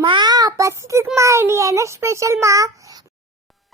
மா பசிக்குமா இல்லையா என்ன ஸ்பெஷல்மா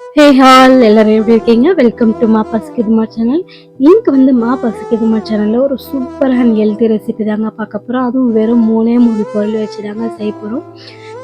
ஹே ஹால் எல்லாரும் எப்படி இருக்கீங்க? வெல்கம் டு மா பசிக்குதுமா சேனல் இன்னைக்கு வந்து மா பசிக்குதுமா சேனலில் ஒரு சூப்பரான ஹெல்த்தி ரெசிபி தாங்க பார்க்க போகிறோம் அதுவும் வெறும் மூணே மூணு பொருள் வச்சு தாங்க செய்ய போகிறோம்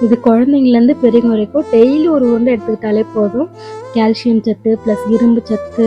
இது குழந்தைங்கலேருந்து பெரியவங்க வரைக்கும் டெய்லி ஒரு உருண்டை எடுத்துக்கிட்டாலே போதும். கால்சியம் சத்து ப்ளஸ் இரும்பு சத்து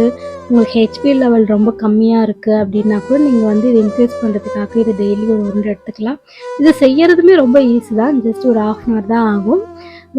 உங்களுக்கு ஹெச்பி லெவல் ரொம்ப கம்மியாக இருக்குது அப்படின்னா கூட நீங்கள் வந்து இது இன்க்ரீஸ் பண்ணுறதுக்காக இது டெய்லி ஒரு உருண்டை எடுத்துக்கலாம். இது செய்யறதுமே ரொம்ப ஈஸி தான். ஜஸ்ட் ஒரு ஆஃப் அன் ஹவர் தான் ஆகும்.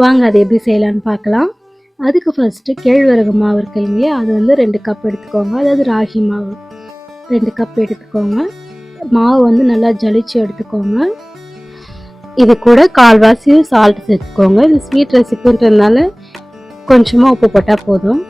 வாங்க அதை எப்படி செய்யலான்னு பார்க்கலாம். அதுக்கு ஃபஸ்ட்டு கேழ்வரகு மாவு இருக்கு இல்லையா அது வந்து ரெண்டு கப் எடுத்துக்கோங்க. அதாவது ராகி மாவு. ரெண்டு கப் எடுத்துக்கோங்க. மாவு வந்து நல்லா ஜலிச்சு எடுத்துக்கோங்க. இது கூட கால்வாசி சால்ட் சேர்த்துக்கோங்க. இது ஸ்வீட் ரெசிபின்றதுனால கொஞ்சமாக உப்பு போட்டால் போதும்.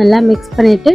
நல்லா மிக்ஸ் பண்ணிவிட்டு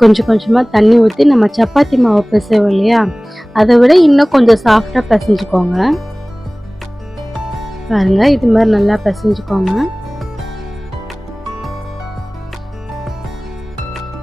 கொஞ்சம் கொஞ்சமாக தண்ணி ஊற்றி நம்ம சப்பாத்தி மாவு பிசைவோம் இல்லையா? அதை விட இன்னும் கொஞ்சம் சாஃப்டாக பிசைஞ்சுக்கோங்க. பாருங்க இது மாதிரி நல்லா பிசைஞ்சுக்கோங்க.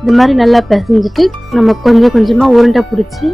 இது மாதிரி நல்லா பிசைஞ்சிட்டு நம்ம கொஞ்சம் கொஞ்சமாக உருண்டை பிடிச்சி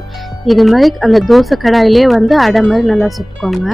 இது மாதிரி அந்த தோசை கடாயிலே வந்து அடை மாதிரி நல்லா சுட்டுக்கோங்க.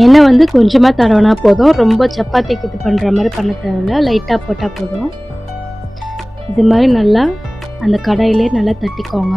எண்ணெய் வந்து கொஞ்சமாக தடவினா போதும். ரொம்ப சப்பாத்திக்கு இது பண்ணுற மாதிரி பண்ண தேவையில்ல. லைட்டாக போட்டால் போதும். இது மாதிரி நல்லா அந்த கடாயிலே நல்லா தட்டிக்கோங்க.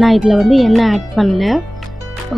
நான் இதில் வந்து எண்ணெய் ஆட் பண்ணல.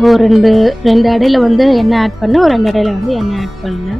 ஒரு ரெண்டு ரெண்டு அடையில் வந்து எண்ணெய் ஆட் பண்ணேன் ஒரு ரெண்டு அடையில் வந்து எண்ணெய் ஆட் பண்ணல.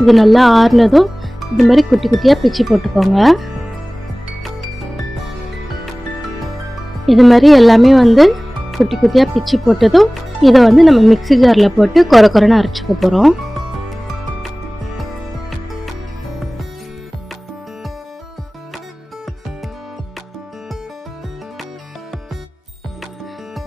இது நல்லா ஆறுனதும் இது மாதிரி குட்டி குட்டியாக பிச்சு போட்டுக்கோங்க. இது மாதிரி எல்லாமே வந்து குட்டி குட்டியாக பிச்சு போட்டதும் இதை வந்து நம்ம மிக்ஸி ஜாரில் போட்டு குறை குறைன்னு அரைச்சிக்க போகிறோம்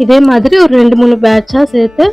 இதே மாதிரி ஒரு ரெண்டு மூணு பேட்சாக சேர்த்து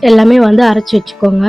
எல்லாமே வந்து அரைச்சி வச்சுக்கோங்க.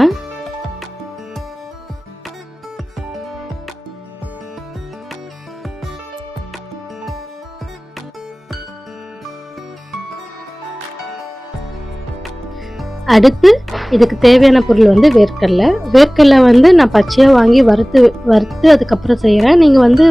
அடுத்து இதுக்கு தேவையான பொருள் வந்து வேர்க்கடலை. வேர்க்கடலை வந்து நான் பச்சையாக வாங்கி வறுத்து வறுத்து அதுக்கப்புறம் செய்கிறேன் நீங்கள் வந்து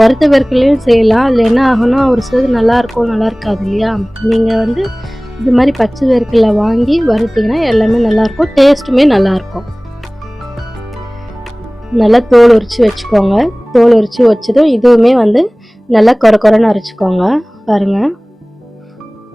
வறுத்த வேர்க்கடலையும் செய்யலாம். அதில் என்ன ஆகும்னா ஒரு சிலது நல்லா இருக்கும் நல்லா இருக்காது இல்லையா? நீங்கள் வந்து இது மாதிரி பச்சை வேர்க்கடலை வாங்கி வறுத்தீங்கன்னா எல்லாமே நல்லாயிருக்கும் டேஸ்ட்டுமே நல்லாயிருக்கும் நல்லா தோல் உரித்து வச்சுக்கோங்க. தோல் உரித்து வச்சதும் இதுவுமே வந்து நல்லா குறை குறைன்னு அரைச்சிக்கோங்க. பாருங்கள்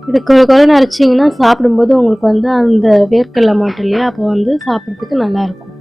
இது குறை அரைச்சிங்கன்னா சாப்பிடும்போது உங்களுக்கு வந்து அந்த வேர்க்கடலை மாட்டோம் இல்லையா? அப்போ வந்து சாப்பிட்றதுக்கு நல்லாயிருக்கும்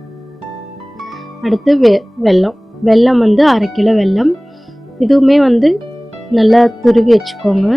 அடுத்து வெ வெல்லம். வெல்லம் வந்து அரை கிலோ வெல்லம். இதுவுமே வந்து நல்லா துருவி வச்சுக்கோங்க.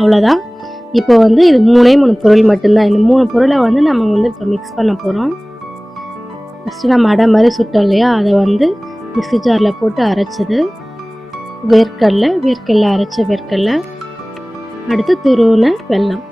அவ்வளோதான். இப்போ வந்து இது மூணே மூணு பொருள் மட்டும்தான். இந்த மூணு பொருளை வந்து நம்ம வந்து இப்போ மிக்ஸ் பண்ண போகிறோம் ஃபஸ்ட்டு நம்ம அடை மாதிரி சுட்டோம் இல்லையா? அதை வந்து மிக்ஸி ஜாரில் போட்டு அரைச்சது. வேர்க்கடலை வேர்க்கடலை அரைச்ச வேர்க்கடலை. அடுத்து துருவின வெல்லம்.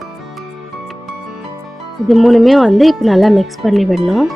இது மூணுமே வந்து இப்போ நல்லா மிக்ஸ் பண்ணி விடணும்.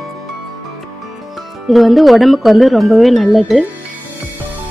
இது வந்து உடம்புக்கு வந்து ரொம்பவே நல்லது.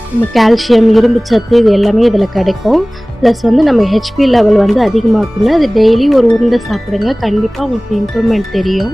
நம்ம கால்சியம் இரும்பு சத்து இது எல்லாமே இதில் கிடைக்கும். ப்ளஸ் வந்து நம்ம ஹெச்பி லெவல் வந்து அதிகமாக்குன்னா அது டெய்லி ஒரு உருண்டை சாப்பிடுங்க. கண்டிப்பாக உங்களுக்கு இம்ப்ரூவ்மெண்ட் தெரியும்.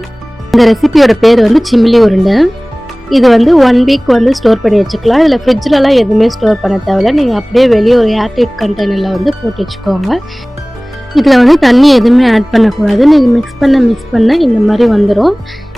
இந்த ரெசிபியோட பேர் வந்து சிம்லி உருண்டை. இது வந்து ஒன் வீக் வந்து ஸ்டோர் பண்ணி வச்சுக்கலாம். இதில் ஃப்ரிட்ஜ்லலாம் எதுவுமே ஸ்டோர் பண்ண தேவையில்ல. நீங்கள் அப்படியே வெளியே ஒரு ஏர்டைட் கண்டெய்னரில் வந்து போட்டு வச்சுக்கோங்க. இதில் வந்து தண்ணி எதுவுமே ஆட் பண்ணக்கூடாது. நீங்கள் மிக்ஸ் பண்ண மிக்ஸ் பண்ண இந்த மாதிரி வந்துடும்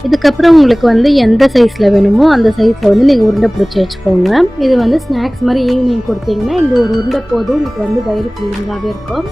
இதுக்கப்புறம் உங்களுக்கு வந்து எந்த சைஸில் வேணுமோ அந்த சைஸில் வந்து நீங்கள் உருண்டை பிடிச்சி வச்சுக்கோங்க. இது வந்து ஸ்நாக்ஸ் மாதிரி ஈவினிங் கொடுத்தீங்கன்னா இந்த ஒரு உருண்டை போதும். உங்களுக்கு வந்து வயிறு ஃபுல்லிங்காகவே இருக்கும்.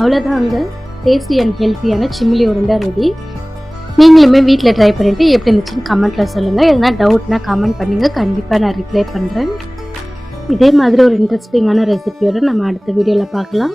அவ்வளோதாங்க டேஸ்டி அண்ட் ஹெல்த்தியான சிம்லி உருண்டை ரெடி நீங்களுமே வீட்டில் ட்ரை பண்ணிவிட்டு எப்படி இருந்துச்சுன்னு கமெண்ட்டில் சொல்லுங்கள் எதனா டவுட்னா கமெண்ட் பண்ணுங்கள் கண்டிப்பாக நான் ரிப்ளை பண்ணுறேன் இதே மாதிரி ஒரு இன்ட்ரெஸ்டிங்கான ரெசிபியோட நம்ம அடுத்த வீடியோவில் பார்க்கலாம்.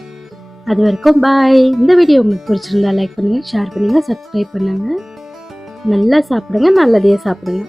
அது வரைக்கும் பாய் இந்த வீடியோ உங்களுக்கு பிடிச்சிருந்தா லைக் பண்ணுங்கள் ஷேர் பண்ணுங்கள் சப்ஸ்கிரைப் பண்ணுங்கள் நல்லா சாப்பிடுங்க நல்லதையே சாப்பிடுங்க.